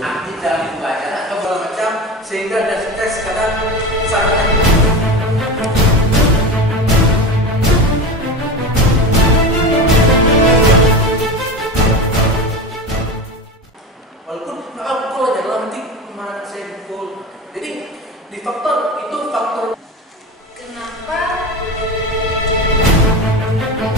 aktif dalam pembelajaran atau macam sehingga ada tes sekarang